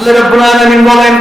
আল্লাহ রাব্বুল আলামিন বলেন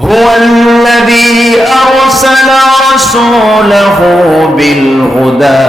هو الذي أرسل رسوله بالهدى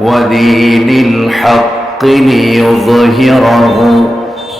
ودين الحق ليظهره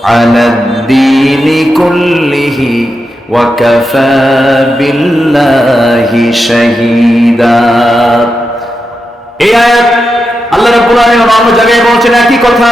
على الدين كله وكفى بالله شهيدا এই আয়াত আল্লাহ রাব্বুল আলামিন অন্য জায়গায় বলছেন একই কথা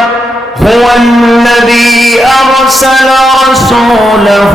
هو الذي أرسل رسوله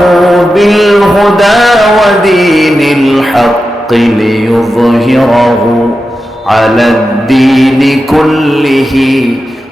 بالهدى ودين الحق ليظهره على الدين كله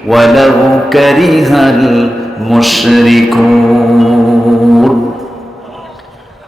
ولو كره المشركون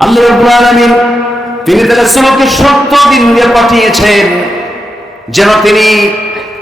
আল্লাহ রাব্বুল আলামিন তিনি তার রাসূলকে সত্য দিন দিয়ে পাঠিয়েছেন যেন তিনি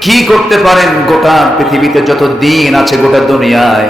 কি করতে পারেন গোটা পৃথিবীতে যত দিন আছে গোটা দুনিয়ায়?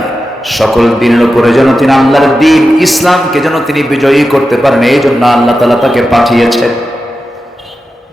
সকল দিনের উপরে যেন তিনি আল্লাহর দিন, ইসলামকে যেন তিনি বিজয়ী করতে পারেন, এই জন্য আল্লাহ তালা তাকে পাঠিয়েছেন।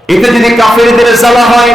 এতে যদি কাফেরদের জ্বালা হয়,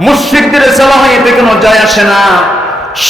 মুশ্রিকদের জ্বালা হয়, এতে কোনো যায় আসে না।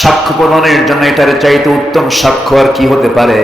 সাক্ষ্য প্রদানের জন্য এটার চাইতে উত্তম সাক্ষ্য আর কি হতে পারে?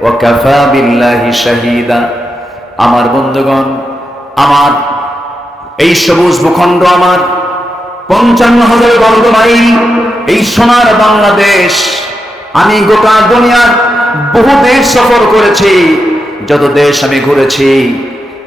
ও আমার বন্ধুগণ, আমার এই সবুজ ভূখণ্ড আমার পঞ্চান্ন হাজার বর্গ মাইল এই সোনার বাংলাদেশ, আমি গোটা দুনিয়ার বহু দেশ সফর করেছি, যত দেশ আমি ঘুরেছি,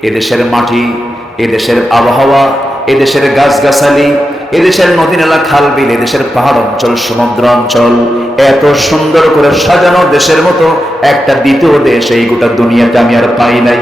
এদেশের মাটি, এদেশের আবহাওয়া, এদেশের গাছগাছালি, এদেশের নদী নালা খাল বিল এদেশের পাহাড় অঞ্চল, সমুদ্র অঞ্চল, এত সুন্দর করে সাজানো দেশের মতো একটা দ্বিতীয় দেশ এই গোটা দুনিয়াতে আমি আর পাই নাই।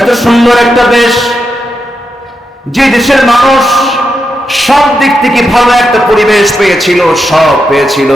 এত সুন্দর একটা দেশ, যে দেশের মানুষ সব দিক থেকে ভালো একটা পরিবেশ পেয়েছিল, সব পেয়েছিল।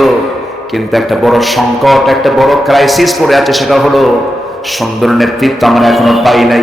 কিন্তু একটা বড় সংকট, একটা বড় ক্রাইসিস পড়ে আছে, সেটা হলো সুন্দর নেতৃত্ব আমরা এখনও পাই নাই।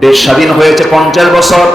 দেশ স্বাধীন হয়েছে পঞ্চাশ বছর।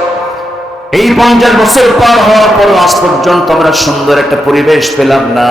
এই পঞ্চাশ বছর পার হওয়ার পর আজ পর্যন্ত আমরা সুন্দর একটা পরিবেশ পেলাম না।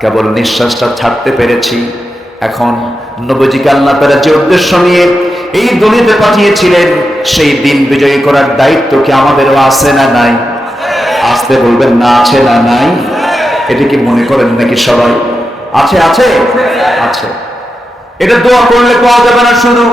কেবল নিঃশ্বাসটা ছাড়তে পেরেছি। এখন নবজিকে আল্লাহ তারা যে উদ্দেশ্য নিয়ে এই দলিতে পাঠিয়েছিলেন, সেই দিন বিজয়ী করার দায়িত্ব কি আমাদেরও আছে না নাই? আসতে বলবেন, না আছে না নাই? এটা কি মনে করেন নাকি সবাই? আছে আছে? আছে। এটা দোয়া করলে পাওয়া যাবে না শুধু।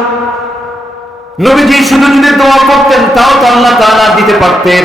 নবীজি শুধু যদি দোয়া করতেন, তাও তো আল্লাহ তাআলা দিতে পারতেন।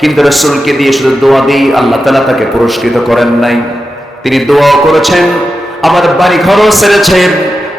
কিন্তু রসুলকে দিয়ে শুধু দোয়া দিয়ে আল্লাহ তাআলা তাকে পুরস্কৃত করেন নাই। তিনি দোয়াও করেছেন, আবার বাড়ি ঘরও ছেড়েছেন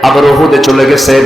আবার ওহুদে চলে গেছেন,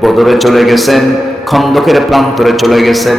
বদরে চলে গেছেন, খন্দকের প্রান্তরে চলে গেছেন।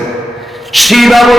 শিব আবু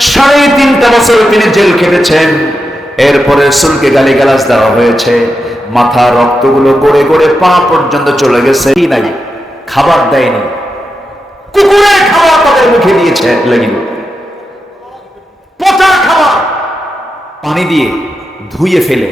সাড়ে তিনটা বছর তিনি জেল খেটেছেন। এরপরে রসুলকে গালিগালাজ দেওয়া হয়েছে। মাথা রক্তগুলো গড়ে গড়ে পা পর্যন্ত চলে গেছে। নাই? খাবার দেয়নি। কুকুরের খাবার তাদের মুখে দিয়েছে লেগিল পচা খাবার। পানি দিয়ে ধুয়ে ফেলে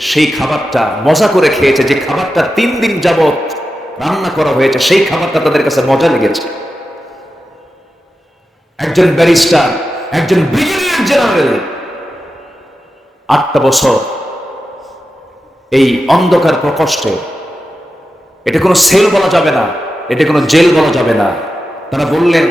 সেই খাবারটা মজা করে খেয়েছে। যে খাবারটা তিন দিন যাবত রান্না করা হয়েছে, সেই খাবারটা তাদের কাছে মজা লেগেছে। একজন ব্যারিস্টার, একজন ব্রিগেডিয়ার জেনারেল আটটা বছর এই অন্ধকার প্রকোষ্ঠে, এটা কোনো সেল বলা যাবে না, এটা কোনো জেল বলা যাবে না। তারা বললেন,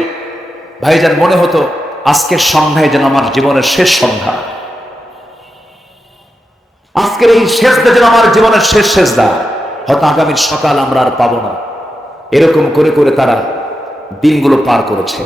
ভাইজান, মনে হতো আজকের সন্ধ্যায় যেন আমার জীবনের শেষ সন্ধ্যা। আজকের এই শেষদা যেন আমার জীবনের শেষ শেষদা হয়তো আগামীর সকাল আমরা আর পাবো না। এরকম করে করে তারা দিনগুলো পার করেছে।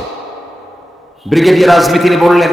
ব্রিগেডিয়ার আজমি তিনি বললেন,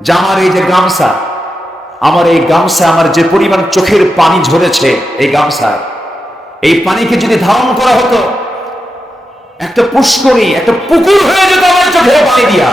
যে আমার এই যে গামছা, আমার এই গামছা, আমার যে পরিমাণ চোখের পানি ঝরেছে এই গামছা এই পানিকে যদি ধারণ করা হতো, একটা পুষ্করী, একটা পুকুর হয়ে যেত আমার চোখের পানি দিয়া।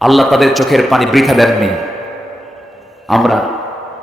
আল্লাহ তাদের চোখের পানি বৃথা দেননি। আমরা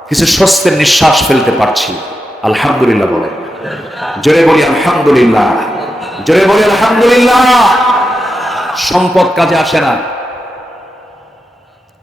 কিছু স্বস্তের নিঃশ্বাস ফেলতে পারছি। আলহামদুলিল্লাহ বলে জোরে বলি আলহামদুলিল্লাহ। জোরে বলি আলহামদুলিল্লাহ। সম্পদ কাজে আসে না,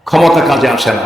ক্ষমতা কাজে আসে না,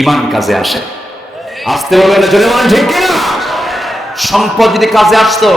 ইমান কাজে আসে। আসতে বলে না, জোরে বলেন, ঠিক কিনা? সম্পদ যদি কাজে আসতো,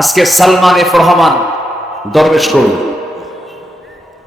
আজকে সালমান এফ রহমান দরবেশ করুন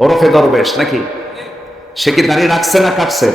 ওরফে দরবেশ নাকি? সে কি দাঁড়িয়ে রাখছে না কাটছে?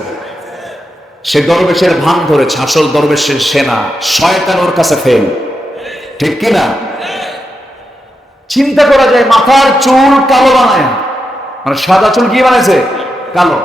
সে দরবেশের ভান ধরেছে, আসল দরবেশের সেনা, শয়তান ওর কাছে ফেল। ঠিক কিনা? চিন্তা করা যায়, মাথার চুল কালো বানায়। মানে সাদা চুল কি বানাইছে? কালো।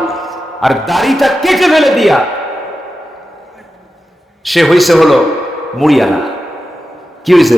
আর দাড়িটা কেটে ফেলে দিয়া সে হইছে হলো মুড়িয়ালা কি হয়েছে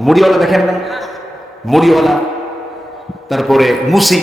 মুড়িওয়ালা দেখেন না মুড়িওয়ালা, তারপরে মুসি।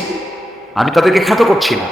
আমি তাদেরকে খাটো করছি না।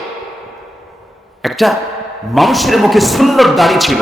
একটা মানুষের মুখে সুন্দর দাড়ি ছিল।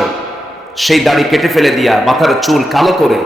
সেই দাড়ি কেটে ফেলে দিয়া মাথার চুল কালো করে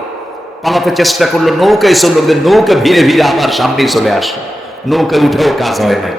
পালাতে চেষ্টা করল, নৌকায় চলল নৌকা ভিড়ে ভিড়ে আমার সামনেই চলে আসলো। নৌকায় উঠেও কাজ হয় নাই।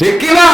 ঠিক না?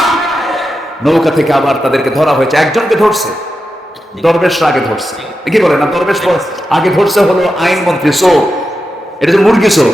নৌকা থেকে আবার তাদেরকে ধরা হয়েছে। একজনকে ধরছে, দরবেশরা আগে ধরছে। কি বলে না, দরবেশ আগে ধরছে হলো আইনমন্ত্রী সো এটা যে মুরগি সো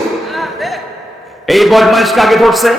এই বদমাইশকে আগে ধরছে।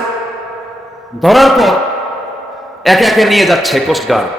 ধরার পর একে একে নিয়ে যাচ্ছে কোস্টগার্ড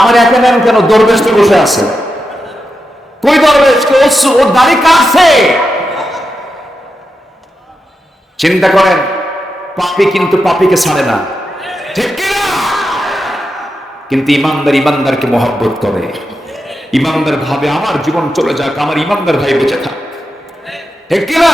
আমার একে নেন কেন দরবেশ তো বসে আছে? কই দরবেশ কে ও সু- ও দাড়ি কাটছে চিন্তা করেন, পাপি কিন্তু পাপিকে ছাড়ে না। ঠিক কি না? কিন্তু ইমানদার ইমানদারকে মহব্বত করে। ইমানদার ভাবে আমার জীবন চলে যাক, আমার ইমানদার ভাই বেঁচে থাক। ঠিক কি না?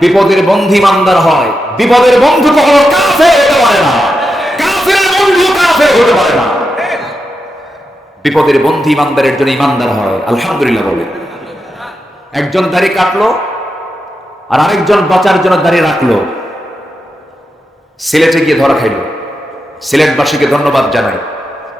বিপদের বন্ধু ইমানদার হয়। বিপদের বন্ধু কখনো কাফের হতে পারে না। কাফের বন্ধু কাফের হতে পারে না। বিপদের বন্ধু ইমানদারের জন্য ইমানদার হয়। আলহামদুলিল্লাহ বলে। একজন দাড়ি কাটলো, আর আরেকজন বাঁচার জন্য দাঁড়িয়ে রাখল। সিলেটে গিয়ে ধরা খাইলো। সিলেটবাসীকে ধন্যবাদ জানাই।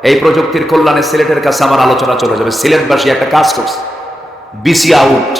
এই প্রযুক্তির কল্যাণে সিলেটের কাছে আমার আলোচনা চলে যাবে। সিলেটবাসী একটা কাজ করছে। BC out.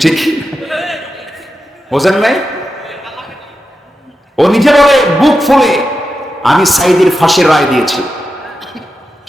ঠিক? বোঝেন নাই? ও নিজে বলে, বুক ফুলে। আমি সাইদির ফাঁসির রায় দিয়েছি।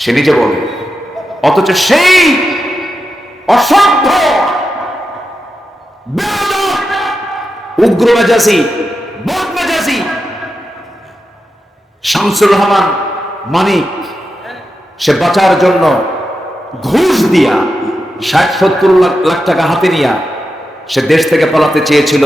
সে নিজে বলে, অথচ সেই অসভ্য উগ্র মেজাজি মেজাজি শামসুর রহমান মানিক, সে বাঁচার জন্য ঘুষ দিয়া ষাট সত্তর লাখ লাখ টাকা হাতে নিয়া সে দেশ থেকে পালাতে চেয়েছিল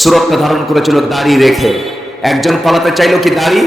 সুরক্ষা ধারণ করেছিল দাড়ি রেখে। একজন পালাতে চাইলো কি দাড়ি?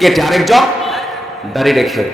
কেটে আরেকজন দাড়ি রেখে।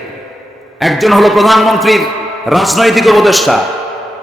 একজন হলো প্রধানমন্ত্রীর রাজনৈতিক উপদেষ্টা,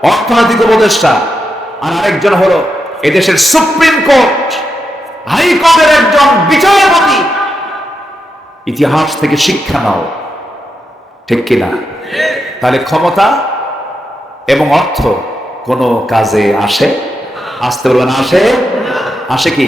অর্থনৈতিক উপদেষ্টা, আর আরেকজন হলো এদেশের সুপ্রিম কোর্ট, হাইকোর্টের একজন বিচারপতি। ইতিহাস থেকে শিক্ষা নাও, ঠিক কিনা? তাহলে ক্ষমতা এবং অর্থ কোনো কাজে আসে? আসতে বলবেন আসে? আসে কি?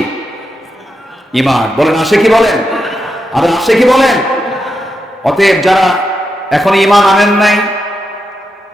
ইমান। বলেন, আসে কি বলেন? আরে, আসে কি বলেন? অতএব যারা এখন ইমান আনেন নাই,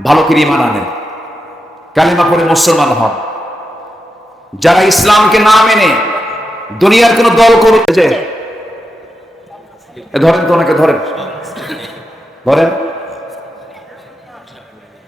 ভালো করে ইমান আনেন। কালিমা পরে মুসলমান হন। যারা ইসলামকে না মেনে দুনিয়ার কোন দল করেছে এ ধরেন তো ওনাকে ধরেন। ধরেন।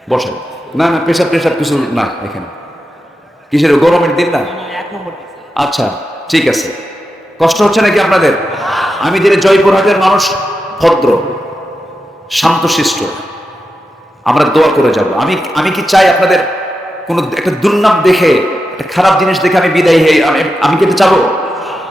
বসেন। না না প্রেশার প্রেশার কিছু না এখানে। কিসের, গরমের দিন না? আচ্ছা ঠিক আছে। কষ্ট হচ্ছে নাকি আপনাদের? আমি দিনে জয়পুরহাটের মানুষ ভদ্র। শান্তশিষ্ট। আমরা দোয়া করে যাব। আমি আমি কি চাই আপনাদের কোনো একটা দুর্নাম দেখে, একটা খারাপ জিনিস দেখে আমি বিদায় হই? আমি আমি কি এটা চাবো?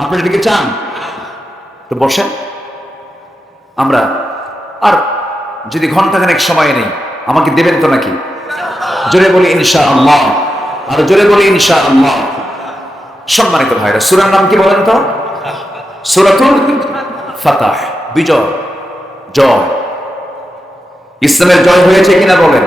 আপনারা এটাকে চান? তো বসেন। আমরা, আর যদি ঘন্টাখানেক সময় নেই, আমাকে দেবেন তো নাকি? জোরে বলি ইনশা আল্লাহ আর জোরে বলি ইনশা আল্লাহ সম্মানিত ভাইরা, সুরার নাম কি বলেন তো? সুরাতুল ফাতাহ, বিজয়, জয়। ইসলামের জয় হয়েছে কিনা বলেন?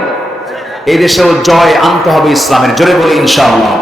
এই দেশেও জয় আনতে হবে ইসলামের, জোরে বলে ইনশাআল্লাহ।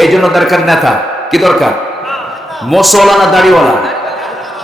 এই জন্য দরকার নেতা, কি দরকার? মোসলানা দাড়িওয়ালা।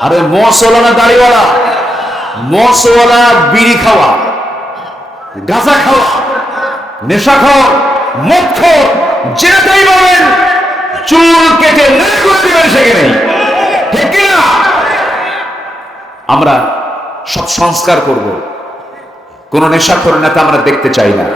আরে মোসলানা দাড়িওয়ালা মোসওয়ালা বিড়ি খাওয়া, গাঁজা খাওয়া, নেশা খাওয়া খাওয়া, যেটাই বলেন, চুল কেটে সেখানে আমরা সব সংস্কার করব। কোন নেশাখোর নেতা আমরা দেখতে চাই না।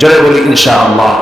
জোরে বলি ইনশা আল্লাহ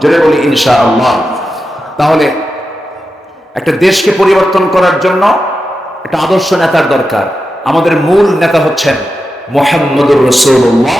জোরে বলি ইনশা আল্লাহ তাহলে একটা দেশকে পরিবর্তন করার জন্য একটা আদর্শ নেতার দরকার। আমাদের মূল নেতা হচ্ছেন মোহাম্মদুর রসুল্লাহ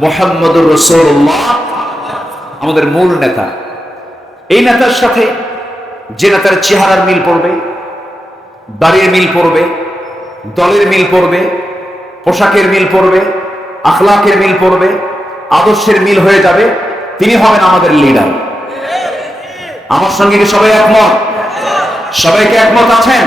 মোহাম্মদুর রসুল্লাহ আমাদের মূল নেতা। এই নেতার সাথে যে নেতার চেহারার মিল পড়বে দাঁড়িয়ে মিল পড়বে, দলের মিল পড়বে, পোশাকের মিল পড়বে আখলাকের মিল পড়বে, আদর্শের মিল হয়ে যাবে, তিনি হবেন আমাদের লিডার আমার সঙ্গে কি সবাই একমত? সবাইকে একমত আছেন?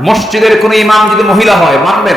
মসজিদের কোন ইমাম যদি মহিলা হয়, মানবেন?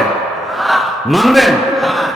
মানবেন?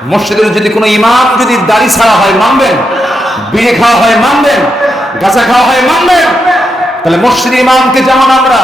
মসজিদের যদি কোনো ইমাম যদি দাড়ি ছাড়া হয়, মানবেন? বিড়ি খাওয়া হয়, মানবেন? গাছা খাওয়া হয়, মানবেন? তাহলে মসজিদ ইমামকে যেমন আমরা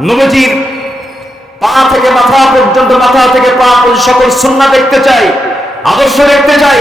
নবজির পা থেকে মাথা পর্যন্ত, মাথা থেকে পা সকল সুন্না দেখতে চাই আদর্শ দেখতে চাই।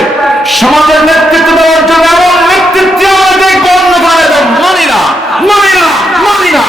সমাজের নেতৃত্ব দেওয়ার জন্য এমন নেতৃত্ব আমরা দেখব অন্য মানি না মানি না মানি না।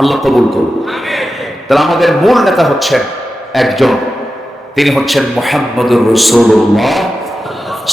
আল্লাহ কবুল করুন। তাহলে আমাদের মূল নেতা হচ্ছেন একজন। তিনি হচ্ছেন মোহাম্মদুর রসুল্লাহ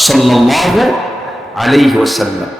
সাল্লাল্লাহু আলাইহি ওয়াসাল্লাম।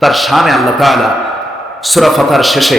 তার শানে আল্লাহ তাআলা সূরা শেষে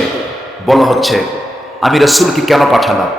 বলা হচ্ছে, আমি রসুলকে কেন পাঠালাম?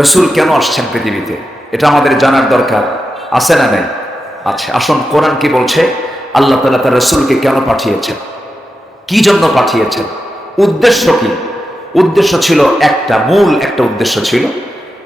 রসুল কেন আসছেন পৃথিবীতে? এটা আমাদের জানার দরকার। আছে না নাই? আচ্ছা আসুন, কোরআন কি বলছে? আল্লাহ তালা তার রসুলকে কেন পাঠিয়েছেন? কি জন্য পাঠিয়েছেন? উদ্দেশ্য কি? উদ্দেশ্য ছিল একটা, মূল একটা উদ্দেশ্য ছিল।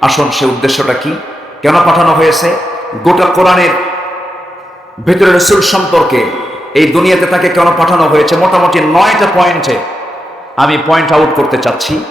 আসুন, সে উদ্দেশ্যটা কি? কেন পাঠানো হয়েছে? গোটা কোরআনের ভেতরে রসুল সম্পর্কে এই দুনিয়াতে তাকে কেন পাঠানো হয়েছে? মোটামুটি নয়টা পয়েন্টে আমি পয়েন্ট আউট করতে চাচ্ছি।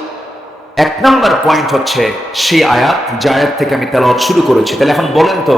এক নম্বর পয়েন্ট হচ্ছে সেই আয়াত, যে আয়াত থেকে আমি তেলাওয়াত শুরু করেছি। তাহলে এখন বলেন তো,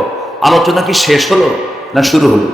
আলোচনা কি শেষ হলো না শুরু হলো?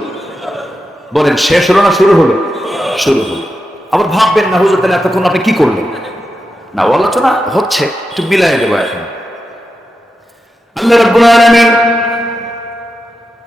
বলেন, শেষ হলো না শুরু হলো? শুরু হলো। আবার ভাববেন না, হুজুর, তাহলে এতক্ষণ আপনি কি করলেন? না আলোচনা হচ্ছে, একটু মিলাই দেবো এখন। আল্লাহ রাব্বুল আলামিন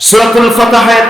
সূরাতুল ফাতাহের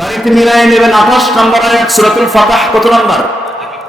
বাড়িতে মিলাই নেবেন 28 নম্বর আয়াত, সূরাতুল ফাতাহ কত নম্বর?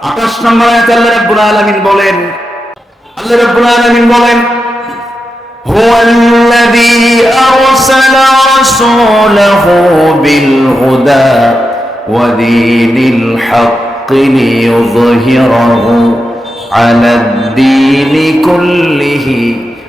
28 নম্বর আয়াত আল্লাহ রাব্বুল আলামিন বলেন আল্লাহ রাব্বুল আলামিন বলেন هو الذي أرسل رسوله بالهدى ودين الحق ليظهره على الدين كله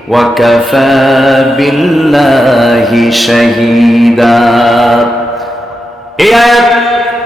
وكفى بالله شهيدا এই আয়াত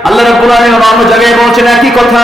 আল্লাহ রাব্বুল আলামিন অন্য জায়গায় বলছেন একই কথা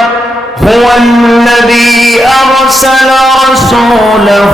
هو الذي أرسل رسوله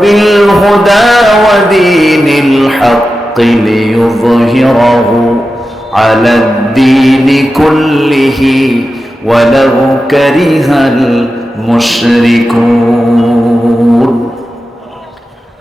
بالهدى ودين الحق ليظهره على الدين كله ولو كره المشركون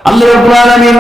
আল্লাহ রাব্বুল আলামিন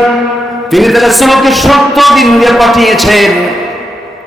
তিনি তার রাসূলকে সত্য দিন দিয়ে পাঠিয়েছেন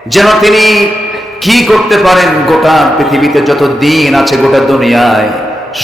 যেন তিনি কি করতে পারেন গোটা পৃথিবীতে যত দিন আছে গোটা দুনিয়ায়?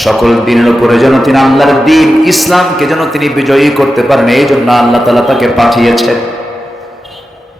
সকল দিনের উপরে যেন তিনি আল্লাহর দিন, ইসলামকে যেন তিনি বিজয়ী করতে পারেন, এই জন্য আল্লাহ তালা তাকে পাঠিয়েছেন।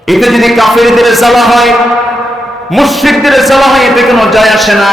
এতে যদি কাফেরদের জ্বালা হয়, মুশ্রিকদের জ্বালা হয়, এতে কোনো যায় আসে না।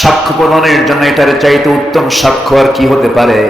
সাক্ষ্য প্রদানের জন্য এটার চাইতে উত্তম সাক্ষ্য আর কি হতে পারে?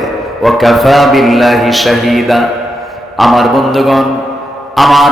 ও বিল্লাহি শাহিদা। আমার বন্ধুগণ, আমার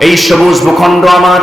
এই সবুজ ভূখণ্ড আমার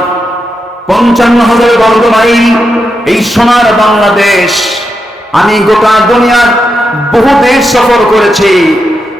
পঞ্চান্ন হাজার বর্গ মাইল এই সোনার বাংলাদেশ, আমি গোটা দুনিয়ার বহু দেশ সফর করেছি,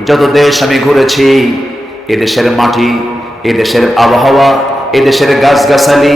যত দেশ আমি ঘুরেছি, এদেশের মাটি, এদেশের আবহাওয়া, এদেশের গাছগাছালি,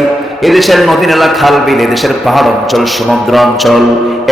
এদেশের নদী নালা খাল বিল এদেশের পাহাড় অঞ্চল, সমুদ্র অঞ্চল,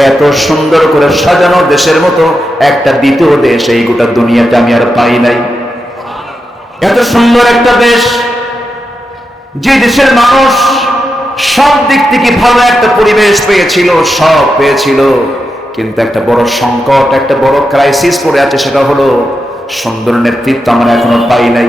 এত সুন্দর করে সাজানো দেশের মতো একটা দ্বিতীয় দেশ এই গোটা দুনিয়াতে আমি আর পাই নাই। এত সুন্দর একটা দেশ, যে দেশের মানুষ সব দিক থেকে ভালো একটা পরিবেশ পেয়েছিল, সব পেয়েছিল। কিন্তু একটা বড় সংকট, একটা বড় ক্রাইসিস পড়ে আছে, সেটা হলো সুন্দর নেতৃত্ব আমরা এখনও পাই নাই।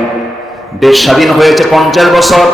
দেশ স্বাধীন হয়েছে পঞ্চাশ বছর।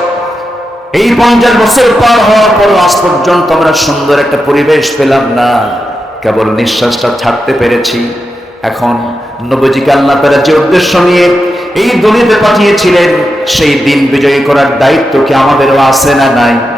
এই পঞ্চাশ বছর পার হওয়ার পর আজ পর্যন্ত আমরা সুন্দর একটা পরিবেশ পেলাম না। কেবল নিঃশ্বাসটা ছাড়তে পেরেছি। এখন নবজিকে আল্লাহ তারা যে উদ্দেশ্য নিয়ে এই দলিতে পাঠিয়েছিলেন, সেই দিন বিজয়ী করার দায়িত্ব কি আমাদেরও আছে না নাই?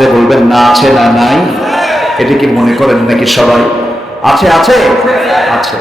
আসতে বলবেন, না আছে, না নাই? এটা কি মনে করেন নাকি সবাই? আছে আছে? আছে।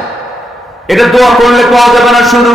এটা দোয়া করলে পাওয়া যাবে না শুধু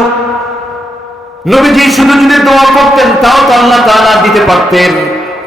নবীজি শুধু যদি দোয়া করতেন, তাও তো আল্লাহ তাআলা দিতে পারতেন।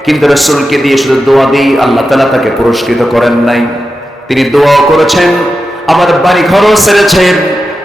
কিন্তু রসুলকে দিয়ে শুধু দোয়া দিই আল্লাহ তাআলা তাকে পুরস্কৃত করেন নাই। তিনি দোয়াও করেছেন, আবার বাড়ি ঘরও ছেড়েছেন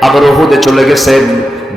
আবার ওহুদে চলে গেছেন,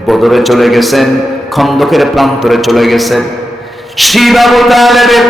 বদরে চলে গেছেন, খন্দকের প্রান্তরে চলে গেছেন। শিব আবু তালেবের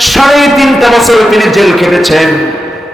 সাড়ে তিনটা বছর তিনি জেল খেটেছেন।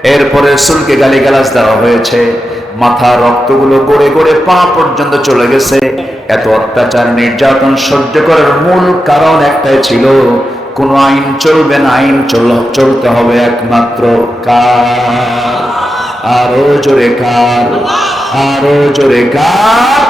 এরপরে রসুলকে গালিগালাজ দেওয়া হয়েছে। মাথা রক্তগুলো গড়ে গড়ে পা পর্যন্ত চলে গেছে। এত অত্যাচার, নির্যাতন সহ্য করার মূল কারণ একটাই ছিল, কোন আইন চলবে না, আইন চল, চলতে হবে একমাত্র কার। আরও জোরে কার, আরও জোরে কার।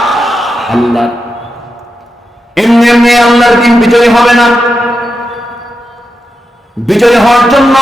এমনি এমনি আল্লাহর দিন বিজয়ী হবে না। বিজয়ী হওয়ার জন্য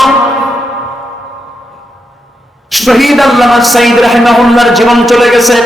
শহীদ আল্লামা সাইদ রাহিমাহুল্লাহর জীবন চলে গেছে।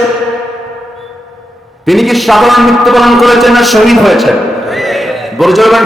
তিনি কি সাধারণ মৃত্যুবরণ করেছেন না শহীদ হয়েছেন?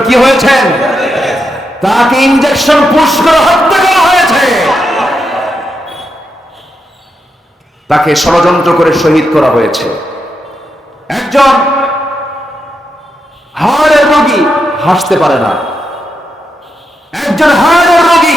কি হয়েছেন তাকে ইঞ্জেকশন পুশ করে হত্যা করা হয়েছে। তাকে ষড়যন্ত্র করে শহীদ করা হয়েছে। একজন হাড়ের রোগী হাসতে পারে না। একজন হাড়ের রোগী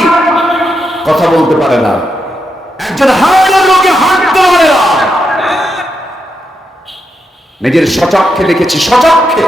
কথা বলতে পারে না। একজন হাড়ের রোগী হাঁটতে পারে না। নিজের সচক্ষে দেখেছি, সচক্ষে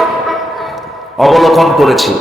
অবলোকন করেছি।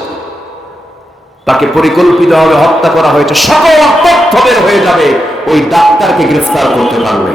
তাকে পরিকল্পিতভাবে হত্যা করা হয়েছে। সকল তথ্য বের হয়ে যাবে। ওই ডাক্তারকে গ্রেফতার করতে পারবে?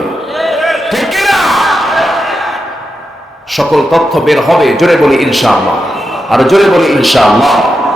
সকল তথ্য বের হবে। জোরে বলি ইনশাআল্লাহ। আর জোরে বলি ইনশাআল্লাহ।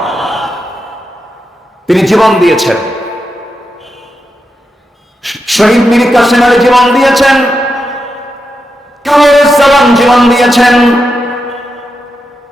তিনি জীবন দিয়েছেন। শহীদ মীর কাসেম আলী জীবন দিয়েছেন। কামরুজ্জামান জীবন দিয়েছেন।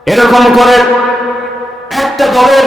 এরকম করে একটা দলের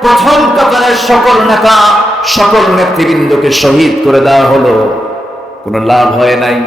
প্রথম কাতারের সকল নেতা, সকল নেতৃবৃন্দকে শহীদ করে দেওয়া হলো। কোনো লাভ হয় নাই।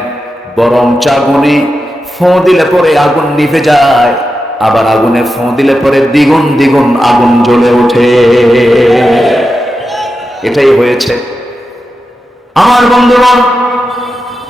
বরং চাগুনে ফোঁ দিলে পরে আগুন নিভে যায়। আবার আগুনে ফোঁ দিলে পরে দ্বিগুণ দ্বিগুণ আগুন জ্বলে ওঠে। এটাই হয়েছে। আমার বন্ধুগণ,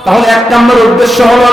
তাহলে এক নম্বর উদ্দেশ্য হলো,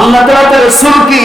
আল্লাহ রাসূলকে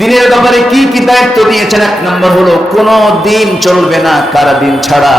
দিনের ব্যাপারে কি কি দায়িত্ব দিয়েছেন? এক নম্বর হলো, কোন দিন চলবে না কারা দিন ছাড়া।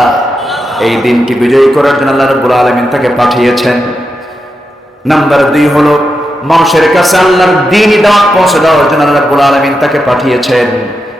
এই দিনকে বিজয়ী করার জন্য আল্লাহ রাব্বুল আলামিন তাকে পাঠিয়েছেন। নাম্বার দুই হলো মানুষের কাছে আল্লাহর দিনই দাওয়াত পৌঁছে দেওয়ার জন্য আল্লাহ রাব্বুল আলামিন তাকে পাঠিয়েছেন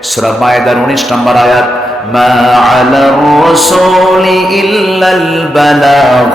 সূরা মায়েদার 19 নম্বর আয়াত মা আলার রাসূলি ইল্লাল বালাগ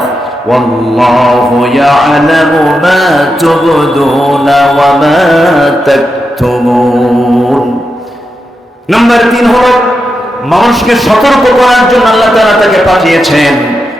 والله يعلم ما تبدون وما تكتمون নাম্বার তিন হলো মানুষকে সতর্ক করার জন্য আল্লাহ তাআলা তাকে পাঠিয়েছেন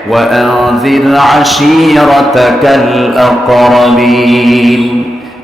وأنذر عشيرتك الأقربين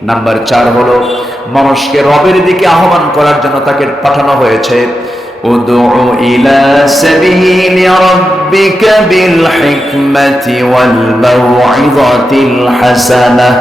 নাম্বার চার হলো মানুষকে রবের দিকে আহ্বান করার জন্য তাকে পাঠানো হয়েছে ادع إلى سبيل ربك بالحكمة والموعظة الحسنة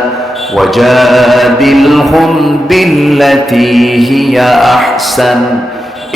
وجادلهم بالتي هي أحسن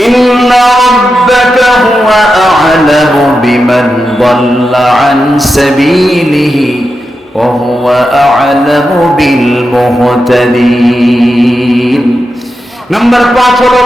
إن ربك هو أعلم بمن ضل عن سبيله وهو أعلم بالمهتدين নাম্বার পাঁচ হলো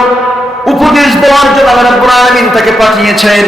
উপদেশ দেওয়ার জন্য আল্লাহ রাব্বুল আলামিন তাকে পাঠিয়েছেন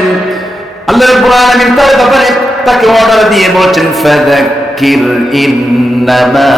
আল্লাহ রাব্বুল আলামিন তার ব্যাপারে তাকে অর্ডার দিয়ে বলছেন ফাযাক্কির ইন্নামা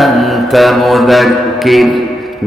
আনতা মুযাক্কির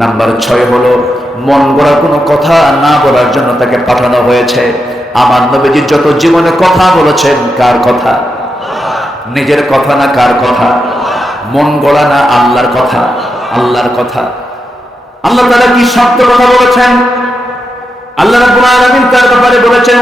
নাম্বার ছয় হলো মন গড়া কোনো কথা না বলার জন্য তাকে পাঠানো হয়েছে। আমার নবীজি যত জীবনে কথা বলেছেন, কার কথা? নিজের কথা না কার কথা? মন গড়া না আল্লাহর কথা? আল্লাহর কথা। আল্লাহ তারা কি শব্দ কথা বলেছেন? আল্লাহ তার ব্যাপারে বলেছেন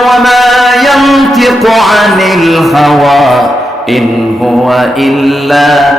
ইল্লা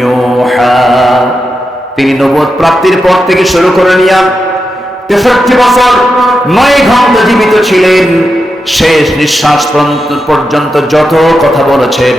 ইউহা। তিনি নবুয়ত প্রাপ্তির পর থেকে শুরু করে নিয়া তেষট্টি বছর নয় ঘণ্টা জীবিত ছিলেন। শেষ নিঃশ্বাস পর্যন্ত- যত কথা বলেছেন,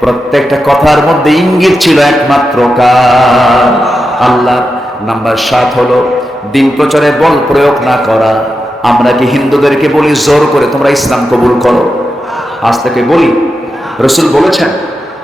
প্রত্যেকটা কথার মধ্যে ইঙ্গিত ছিল একমাত্র কার। আল্লাহ নাম্বার সাত হলো, দিন প্রচারে বল প্রয়োগ না করা। আমরা কি হিন্দুদেরকে বলি, জোর করে তোমরা ইসলাম কবুল করো? আজ থেকে বলি, রসুল বলেছেন,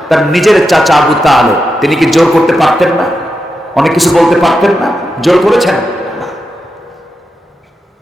তার নিজের চাচা আবু তাহলে তিনি কি জোর করতে পারতেন না? অনেক কিছু বলতে পারতেন না, জোর করেছেন?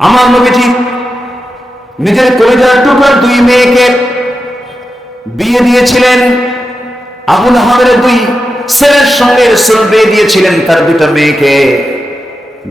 আমার নবীজি নিজের কলিজার টুকরার দুই মেয়েকে বিয়ে দিয়েছিলেন, আবুল আহমের দুই ছেলের সঙ্গে রসুল বিয়ে দিয়েছিলেন তার দুইটা মেয়েকে।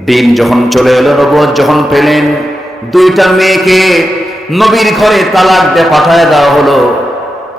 দিন যখন চলে এলো নবদ যখন পেলেন, দুইটা মেয়েকে নবীর ঘরে তালাক দিয়ে পাঠায় দেওয়া হলো।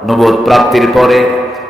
নবদ প্রাপ্তির পরে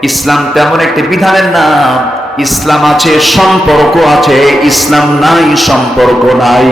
ইসলাম তেমন একটি বিধানের নাম ইসলাম আছে, সম্পর্ক আছে, ইসলাম নাই, সম্পর্ক নাই।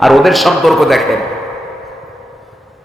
আর ওদের সম্পর্ক দেখেন।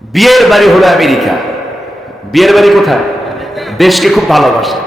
বিয়ের বাড়ি হলো আমেরিকা। বিয়ের বাড়ি কোথায়? দেশকে খুব ভালোবাসে।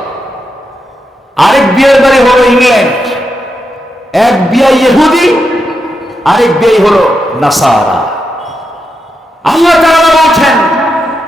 আরেক বিয়ের বাড়ি হলো ইংল্যান্ড। এক বিয়া ইহুদি, আরেক ব্যয় হলো নাসারা। আল্লাহ তাআলা বলছেন,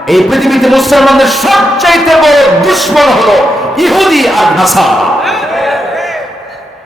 এই পৃথিবীতে মুসলমানদের সবচাইতে বড় দুশ্মন হলো ইহুদি আর নাসারা।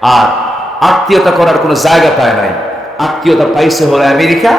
আর আত্মীয়তা করার কোনো জায়গা পায় নাই। আত্মীয়তা পাইছে হলো আমেরিকা,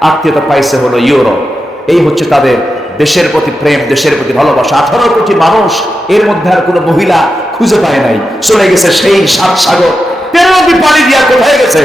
আত্মীয়তা পাইছে হলো ইউরোপ। এই হচ্ছে তাদের দেশের প্রতি প্রেম, দেশের প্রতি ভালোবাসা। আঠারো কোটি মানুষ, এর মধ্যে আর কোনো মহিলা খুঁজে পায় নাই। চলে গেছে সেই সাত সাগর। তেরো নদী পানি দিয়া কোথায় গেছে?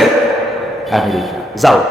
আমেরিকা। যাও।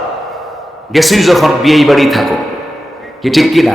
গেছিস যখন বিয়ে বাড়ি থাকো। কি ঠিক কিনা?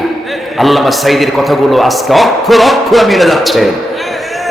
আল্লামা সাইদের কথাগুলো আজকে অক্ষর অক্ষর মিলে যাচ্ছে।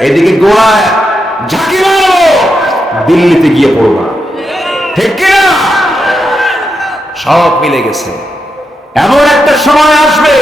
এদিকে গোড়ায় ঝাঁকি দিল্লিতে গিয়ে পড়বা ঠিক সব মিলে গেছে। এমন একটা সময় আসবে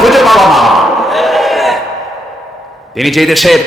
খুঁজে পাবো না। তিনি যে দেশের,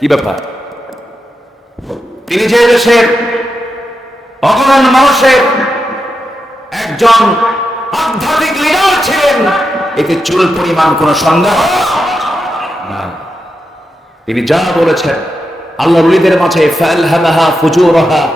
কি ব্যাপার? তিনি যে দেশের অগণন মানুষের একজন আধ্যাত্মিক লিডার ছিলেন এতে চুল পরিমাণ কোন সন্দেহ? না। তিনি যা বলেছেন, আল্লাহ রুলিদের মাঝে ফুজুরহা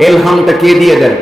ইলহামটা কে দিয়ে দেন?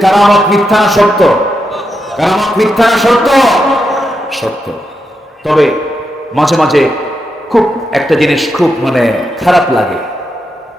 কারামত মিথ্যা সত্য? কারামত মিথ্যা সত্য? সত্য। তবে মাঝে মাঝে খুব একটা জিনিস খুব মানে খারাপ লাগে।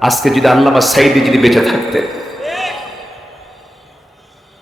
আজকে যদি আল্লামা সাইদি যদি বেঁচে থাকতেন।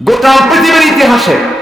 গোটা পৃথিবীর ইতিহাসে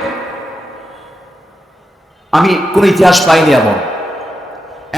আমি কোন ইতিহাস পাইনি এমন।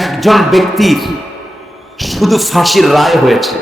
একজন ব্যক্তির শুধু ফাঁসির রায় হয়েছে।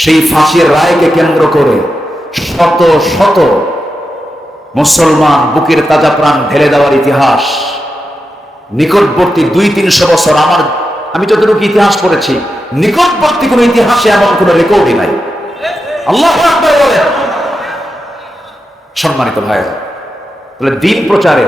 সেই ফাঁসির রায়কে কেন্দ্র করে শত শত মুসলমান বুকের তাজা প্রাণ ঢেলে দেওয়ার ইতিহাস। নিকটবর্তী দুই তিনশো বছর আমার, আমি যতটুকু ইতিহাস পড়েছি, নিকটবর্তী কোন ইতিহাসে এমন কোন রেকর্ডই নাই। আল্লাহ সম্মানিত ভাই তাহলে দিন প্রচারে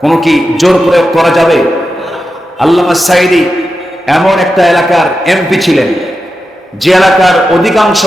কোনো কি জোর প্রয়োগ করা যাবে? আল্লামা সাইদি এমন একটা এলাকার এমপি ছিলেন, যে এলাকার অধিকাংশ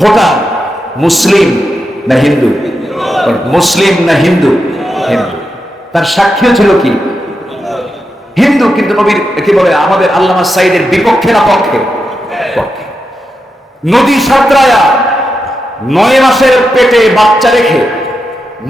ভোটার মুসলিম না হিন্দু? মুসলিম না হিন্দু? হিন্দু। তার সাক্ষীও ছিল কি? হিন্দু, কিন্তু নবীর, কি বলে, আমাদের আল্লামা সাইদের বিপক্ষে না পক্ষে? পক্ষে। নদী সাঁতরায়া নয় মাসের পেটে বাচ্চা রেখে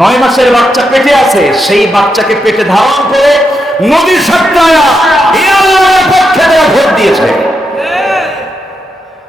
নয় মাসের বাচ্চা পেটে আছে, সেই বাচ্চাকে পেটে ধারণ করে নদী পক্ষে ভোট দিয়েছে।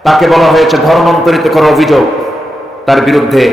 তাকে বলা হয়েছে, ধর্মান্তরিত করার অভিযোগ তার বিরুদ্ধে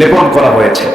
লেপন করা হয়েছে,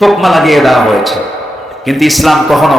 তোকমা লাগিয়ে দেওয়া হয়েছে। কিন্তু ইসলাম কখনো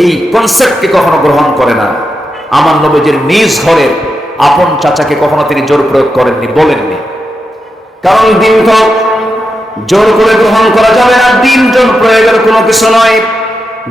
এই কনসেপ্টকে কখনো গ্রহণ করে না। আমার নবীজির নিজ ঘরের আপন চাচাকে কখনো তিনি জোর প্রয়োগ করেননি, বলেননি। কারণ দিন তো জোর করে গ্রহণ করা যাবে না। দিন জোর প্রয়োগের কোনো কিছু নয়।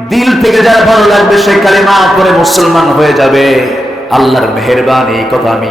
দিল থেকে যার ভালো লাগবে, সে কালিমা করে মুসলমান হয়ে যাবে। আল্লাহর মেহেরবান, এই কথা আমি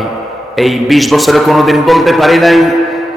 এই বিশ বছরে কোনোদিন বলতে পারি নাই।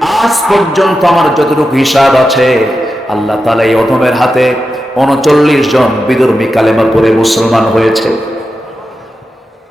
আজ পর্যন্ত আমার যতটুকু হিসাব আছে, আল্লাহ তালা এই অধমের হাতে উনচল্লিশ জন বিদর্মী কালেমা পরে মুসলমান হয়েছে।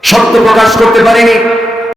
সত্য প্রকাশ করতে পারিনি।